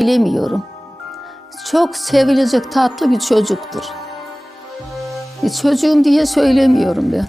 bilemiyorum. Çok sevilecek tatlı bir çocuktur. E, çocuğum diye söylemiyorum ben.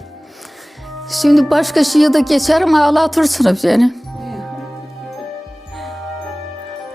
Şimdi başka şeye de geçerim ağlatırsınız beni.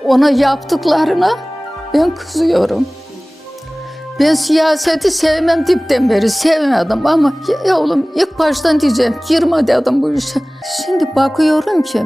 Ona yaptıklarına ben kızıyorum. Ben siyaseti sevmem dipten beri sevmedim ama ya oğlum ilk baştan diyeceğim girme dedim bu işe. Şimdi bakıyorum ki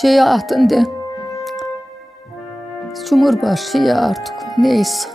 şeye altında Cumhurbaşıya artık neyse.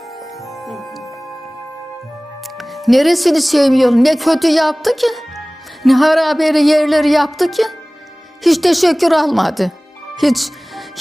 Neresini sevmiyorum? Ne kötü yaptı ki? Ne harabeli yerleri yaptı ki? Hiç teşekkür almadı. Hiç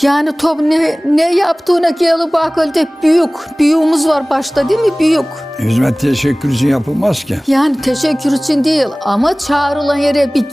yani top ne, ne yaptığına gelip bakıldı. Büyük, büyüğümüz var başta değil mi? Büyük. Hizmet teşekkür için yapılmaz ki. Yani teşekkür için değil ama çağrılan yere bir,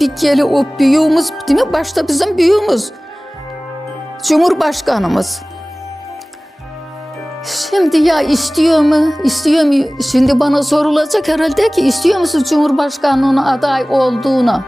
bir geli o büyüğümüz değil mi? Başta bizim büyüğümüz. Cumhurbaşkanımız. Şimdi ya istiyor mu, istiyor mu? Şimdi bana sorulacak herhalde ki istiyor musun Cumhurbaşkanlığına aday olduğuna?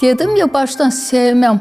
Dedim ya baştan sevmem.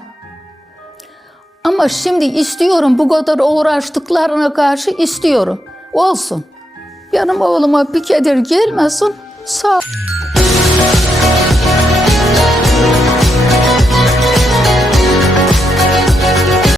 Ama şimdi istiyorum bu kadar uğraştıklarına karşı istiyorum. Olsun. Benim oğluma bir keder gelmesin. Sağ